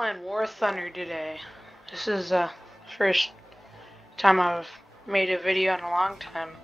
playing War Thunder today. This is the uh, first time I've made a video in a long time.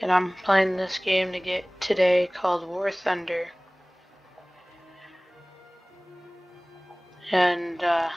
And I'm playing this game to get today called War Thunder. And uh,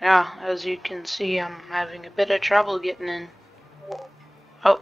yeah, as you can see I'm having a bit of trouble getting in. Oh.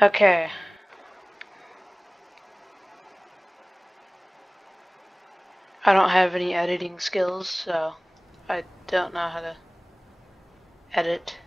Okay. I don't have any editing skills, so I don't know how to edit.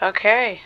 Okay.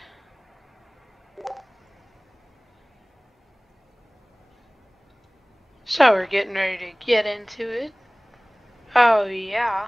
So we're getting ready to get into it. Oh yeah.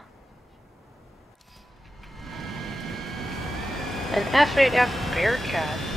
An F8F Bearcat.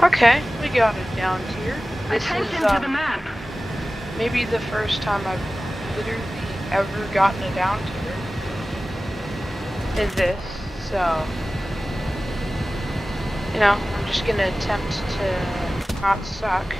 Okay, we got it down here. This Attention is, um, to the map. Maybe the first time I've literally ever gotten it down here is this, so you know, I'm just gonna attempt to not suck.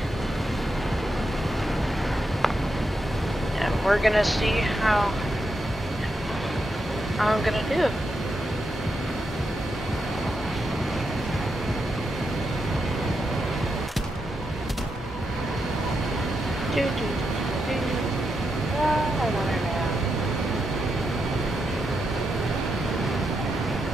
And we're gonna see how, how I'm gonna do.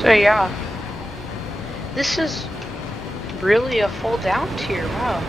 So yeah, this is really a full down tier, wow.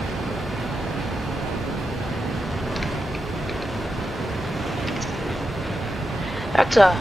That's a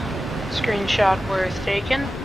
screenshot worth taking.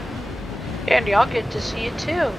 And y'all get to see it too.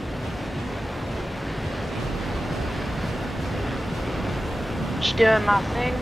Just doing my thing.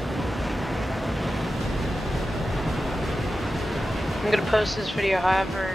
I'm gonna post this video however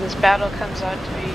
this battle comes out to be.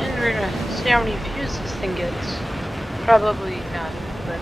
And we're gonna see how many views this thing gets. Probably not, but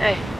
hey.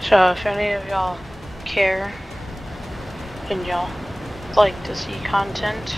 So if any of y'all care and y'all like to see content,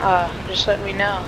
uh, just let me know.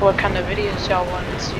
What kind of videos y'all want to see.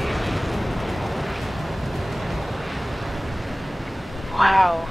Wow.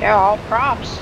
Yeah, all props.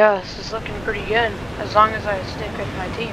Yeah, this is looking pretty good, as long as I stick with my team.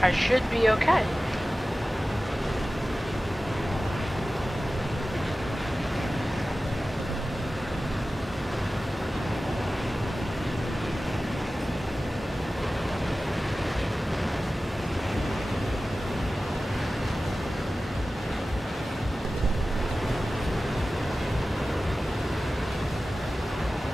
I should be okay.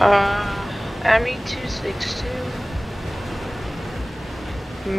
Uh, ME262?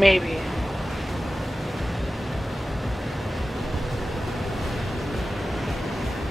Maybe.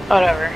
Whatever.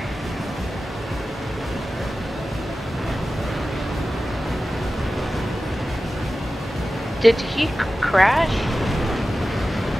Did he crash?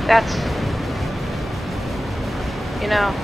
That's... You know,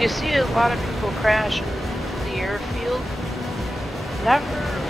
you see a lot of people crash in the airfield never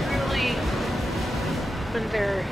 really when they're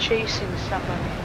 chasing somebody.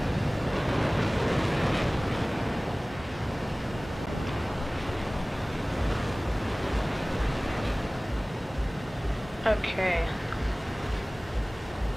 Okay.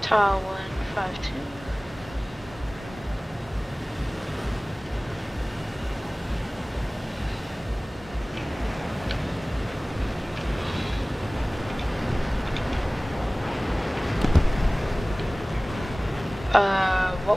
Tile 152.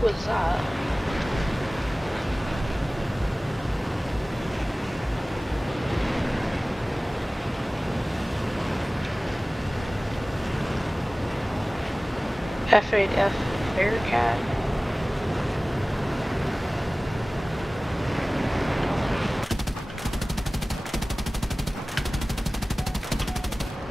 What was that? F8F Bearcat.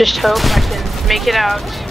Just hope I can make it out.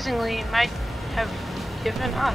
Surprisingly, might have given up.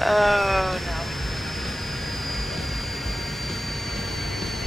Oh, no.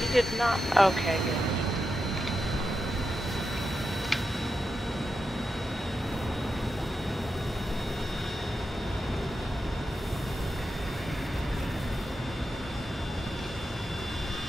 He did not. Okay, good.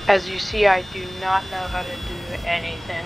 As you see, I do not know how to do anything.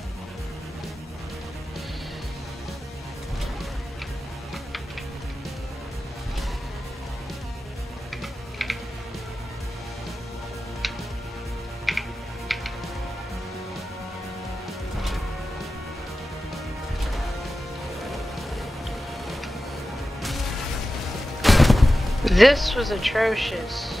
This was atrocious.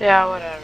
Yeah, whatever.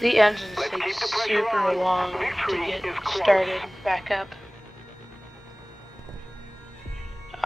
The engines Let's take keep the pressure super on. long to get started back up.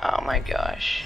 Oh my gosh.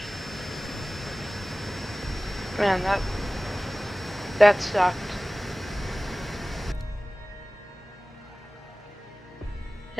Man, that that sucked.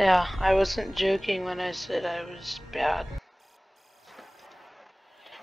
Yeah, I wasn't joking when I said I was bad.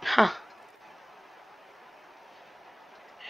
Huh.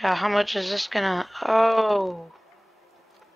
Yeah, how much is this gonna... Oh.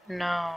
No.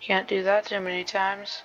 Can't do that too many times.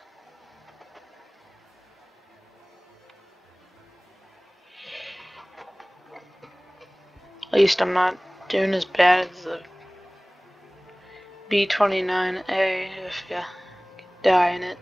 At least I'm not doing as bad as the B29A if you die in it.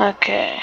Okay.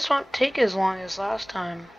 This won't take as long as last time.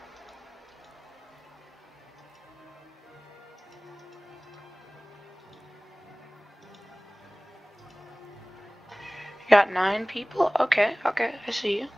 You Got nine people? Okay, okay, I see you.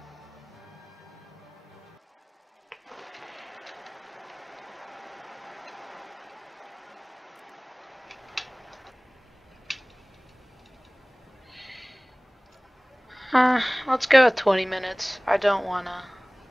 Uh, let's go at 20 minutes. I don't want to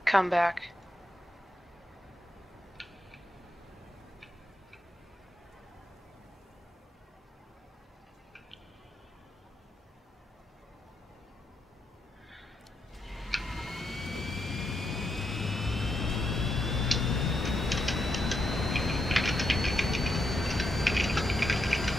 come back.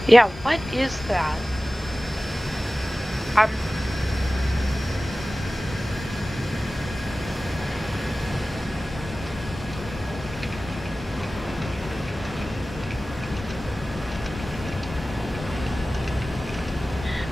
Yeah, what is that? I'm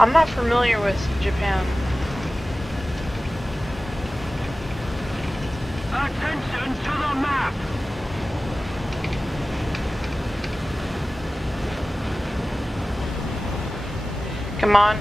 I'm not familiar with Japan. Attention to the map! Come on.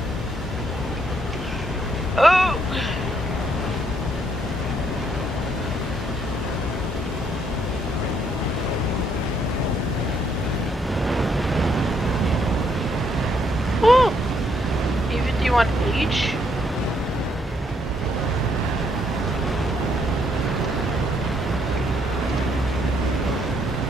Oh! P51H?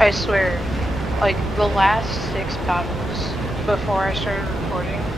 I swear, like the last six battles before I started recording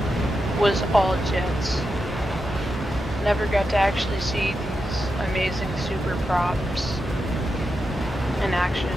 was all jets. Never got to actually see these amazing super props in action.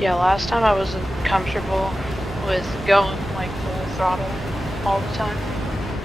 Yeah, last time I wasn't comfortable with going like full throttle all the time.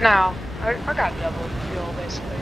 Now, I, I got double fuel basically.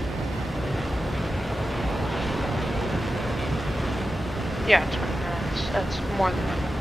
Yeah, 20 minutes. That's more than enough.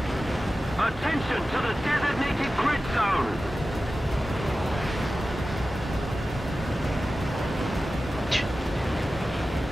Attention to the designated grid zone!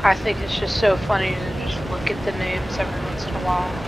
I think it's just so funny to just look at the names every once in a while.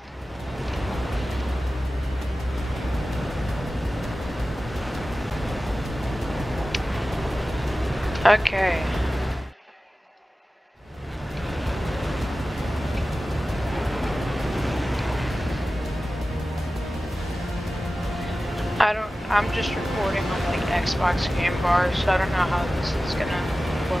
I don't, I'm just recording on like Xbox Game Bar, so I don't know how this is gonna look.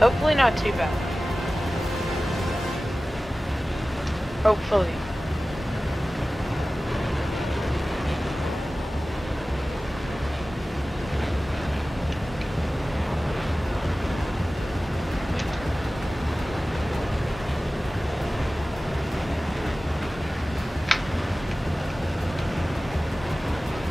Hopefully not too bad. Hopefully.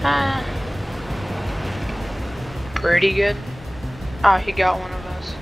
Ah. Pretty good. Oh, he got one of us.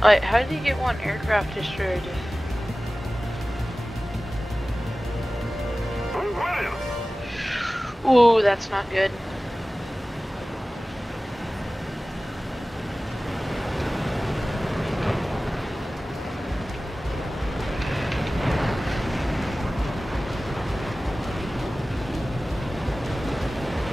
Like, how did he get one aircraft destroyed? Ooh, that's not good.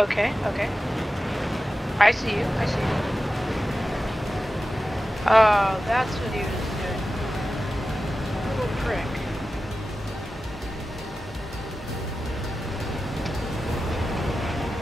Okay, okay. I see you, I see you. Oh, that's what he was doing. Little prick.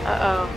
Uh-oh.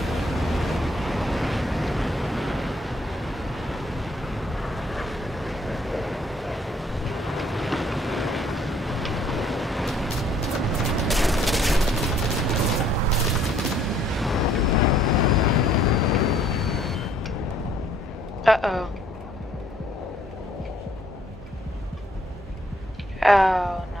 Oh, no.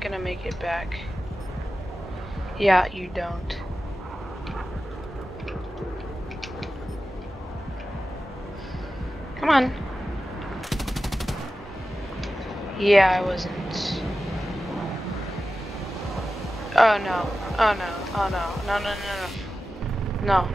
Gonna make it back? Yeah, you don't. Come on. Yeah, I wasn't. Oh no. Oh no. Oh no. No, no, no, no. No.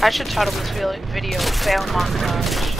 I should title this video, video fail montage.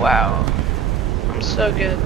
Wow. So good.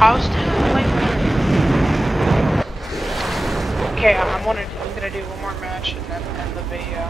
Austin, Okay, I'm gonna I'm gonna do one more match and then end the video.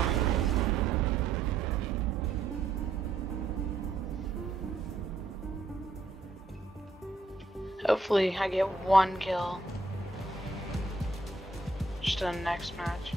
Hopefully I get one kill. Just in the next match.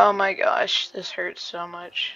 Oh my gosh, this hurts so much.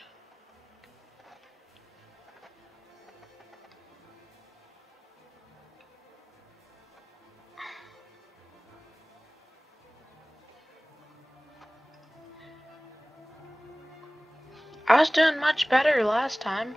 I was doing much better last time.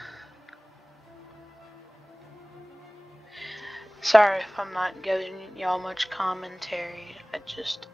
Sorry if I'm not giving y'all much commentary. Just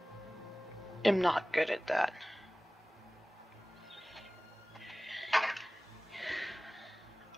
am not good at that.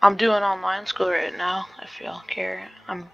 I'm doing online school right now, if y'all care. I'm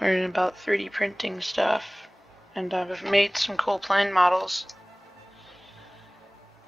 learning about 3D printing stuff and I've made some cool plane models.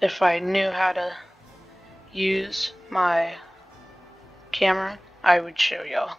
If I knew how to use my camera, I would show y'all.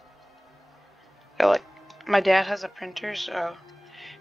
Like, my dad has a printer, so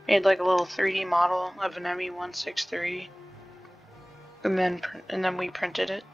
made like a little 3D model of an ME163, and then and then we printed it,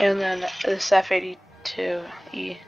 and then this F82E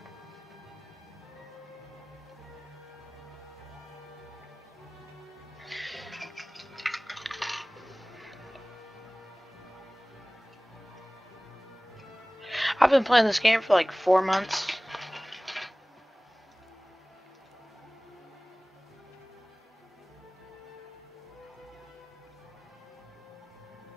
I've been playing this game for like four months.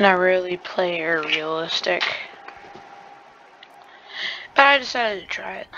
And I really play a realistic. But I decided to try it.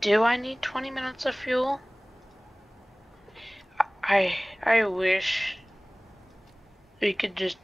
Do I need 20 minutes of fuel? I I wish we could just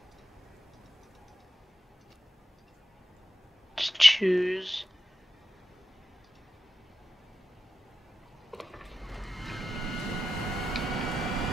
just choose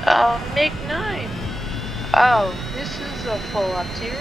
uh make nine. Oh, this is a full up tier.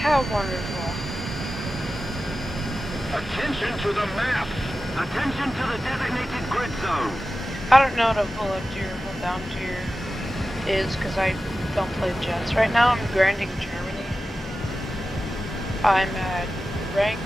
How wonderful. Attention to the map! Attention to the designated grid zone! I don't know what a full up tier or full down tier is because I don't play Jets. Right now I'm grinding Germany. I'm at rank,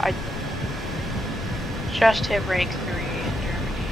I just hit rank 3 in Germany.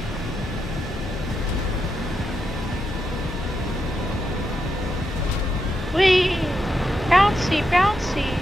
Bouncy, bouncy!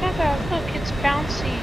Dada, look, it's bouncy.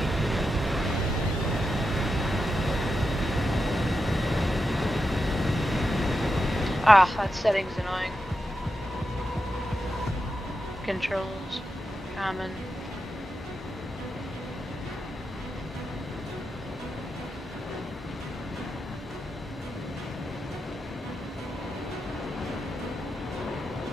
Ah, that setting's annoying. Controls, common.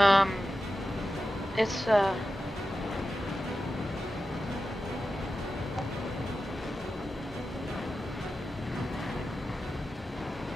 Um, it's, uh,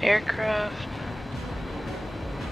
aircraft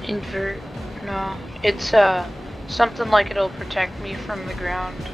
invert no it's uh something like it'll protect me from the ground.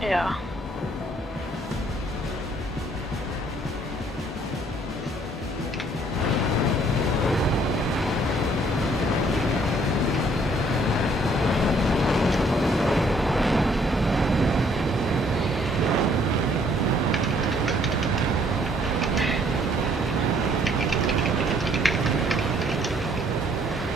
Yeah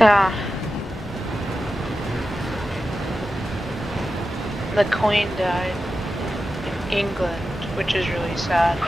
Yeah. The Queen died in England, which is really sad.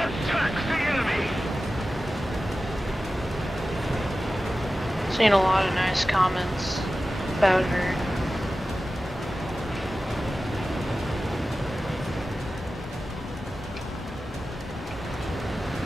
Seen a lot of nice comments about her.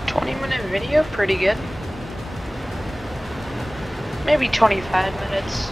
Twenty minute video, pretty good. Maybe 25 minutes.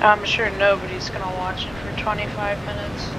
I'm sure nobody's gonna watch it for 25 minutes.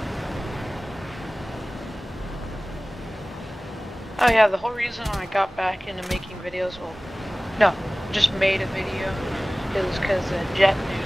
Oh yeah, the whole reason I got back into making videos, well, no, just made a video, is because uh, Jet knew.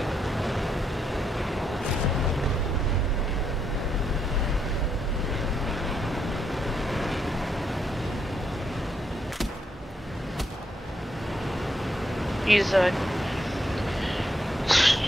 He's uh,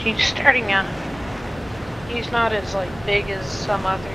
he's starting out. He's not as like big as some other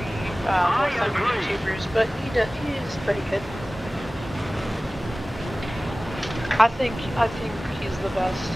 uh, YouTubers, but he does, he is pretty good. I think I think he's the best.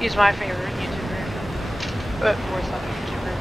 He's my favorite YouTuber, but more than YouTuber.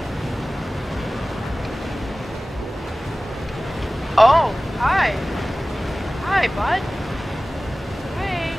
Oh, hi, hi, bud. Hey.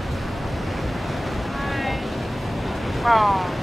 Hi. Oh,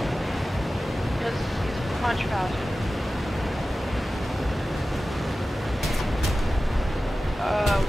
much faster. Uh,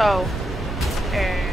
oh, okay.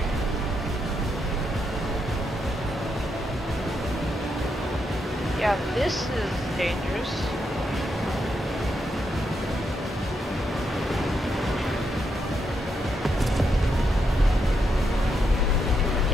Yeah, this is dangerous.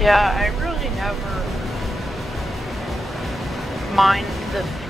Yeah, I really never mind the.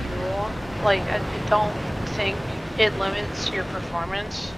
Like, I don't think it limits your performance.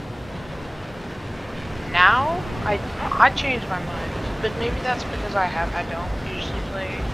Now, I I changed my mind, but maybe that's because I have I don't usually play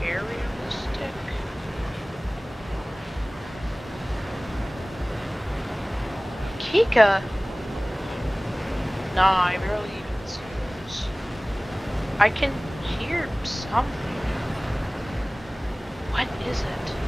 realistic. Kika? Nah, I barely even see this. I can hear something. What is it?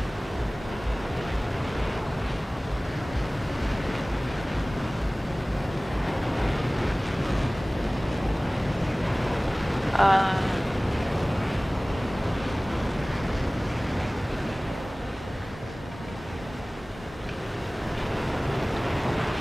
Uh...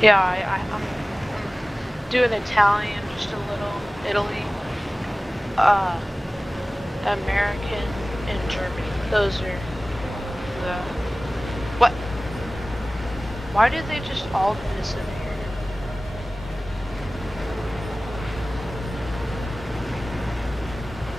Yeah, I, I'm doing Italian just a little, Italy, uh, American, and Germany. Those are the, what? Why did they just all disappear?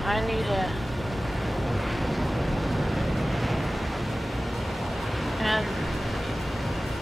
I need a, and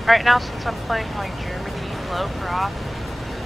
right now since I'm playing like Germany low prop,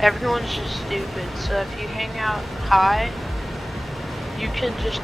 everyone's just stupid. So if you hang out high, you can just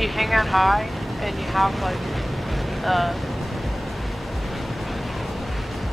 you hang out high and you have like uh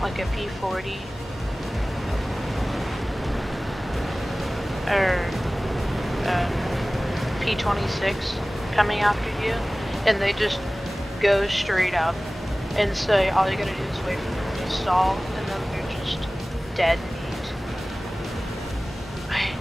like a P40 or P26 coming after you and they just go straight up and say all you gotta do is wait for them to stall and then they're just dead meat. I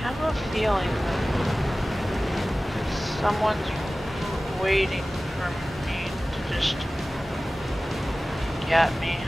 have a feeling that someone's waiting for me to just get me.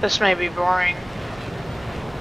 This may be boring.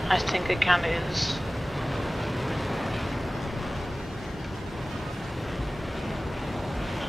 I think it kind of is.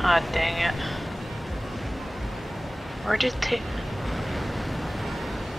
Ah, dang it. Where did they...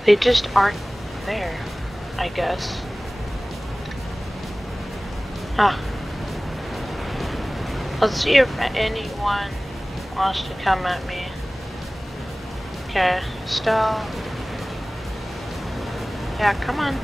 They just aren't there, I guess. Huh. Let's see if anyone wants to come at me. Okay, stop. Yeah, come on.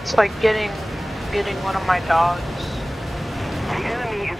It's like getting getting one of my dogs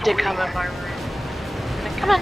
to come in my room. Like, come on.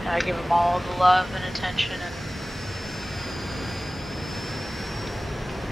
And I give him all the love and attention and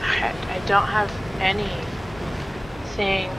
I, I don't have anything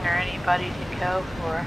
or anybody to go for.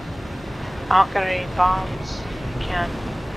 I don't got any bombs. Can't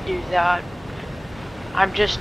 do that. I'm just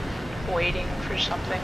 waiting for something.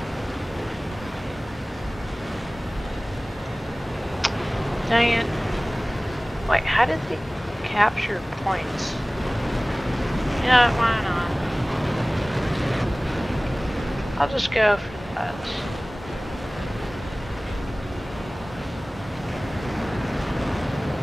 Dang it. Wait, how did they capture points. Yeah, why not? I'll just go for that.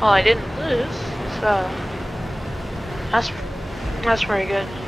Well, I didn't lose, so that's that's pretty good.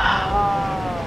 Oh,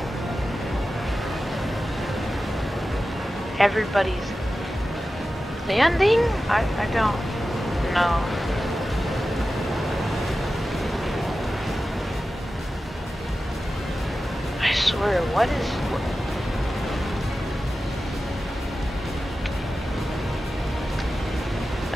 everybody's landing? I I don't know. I swear, what is? What?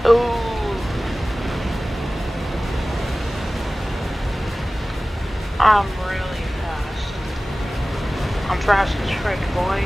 Oh. Fast. As frick, boy.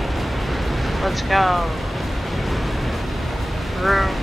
Let's go. Room.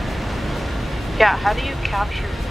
Yeah, how do you capture this?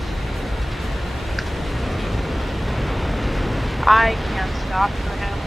I can't stop for him.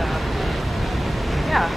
Uh, yeah.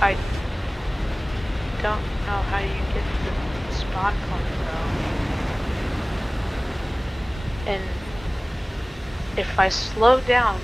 I don't know how you get the spawn point though. And if I slow down,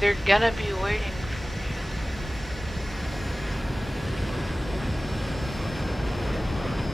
they're gonna be waiting for me.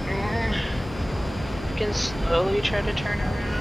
Mm. I can slowly try to turn around.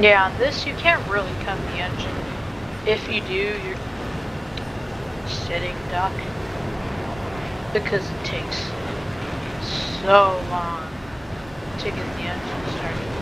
Yeah, on this you can't really cut the engine. If you do, you're sitting duck. Because it takes so long to get the engine started.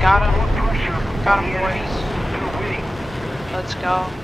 Got him. Got him, boys. Let's go.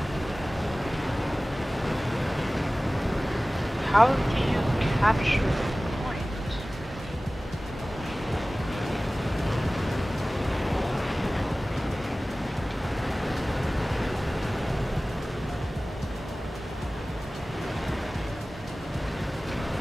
How do you capture the point?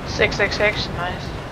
Six six six, nice.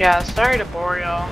Yeah, sorry to bore y'all.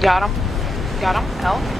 Got him. Got him. Help.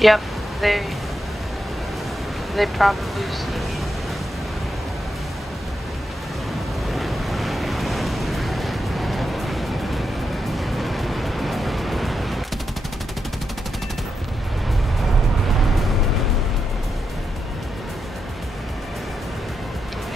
Yep, they they probably see me.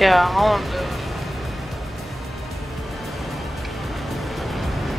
Yeah, all I'm doing.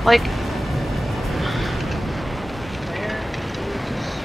Like, where is?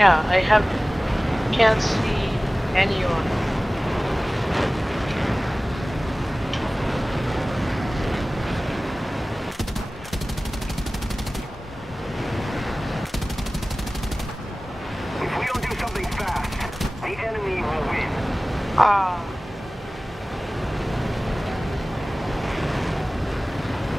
Yeah, I have can't see anyone. If we don't do something fast, the enemy will win. Ah.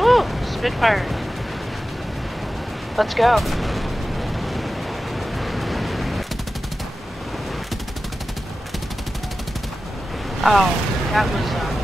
Ooh, Spitfire. Let's go. Oh, that was um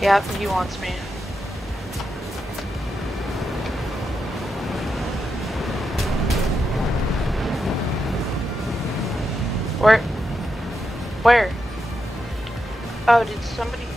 Yep, he wants me. Where Where? Oh, did somebody...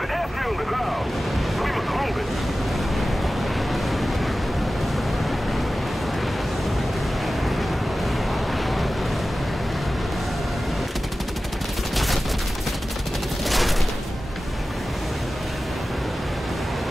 An airfield the ground. We were hungry.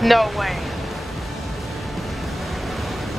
No way.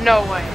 No way.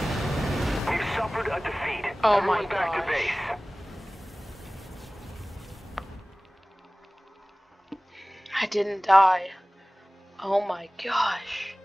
We've suffered a defeat. Oh Everyone my back didn't die. Oh my gosh.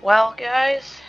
Well, guys,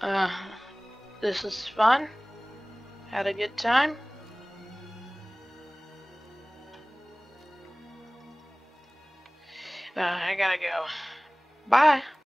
uh, this was fun. Had a good time. Uh, I gotta go. Bye.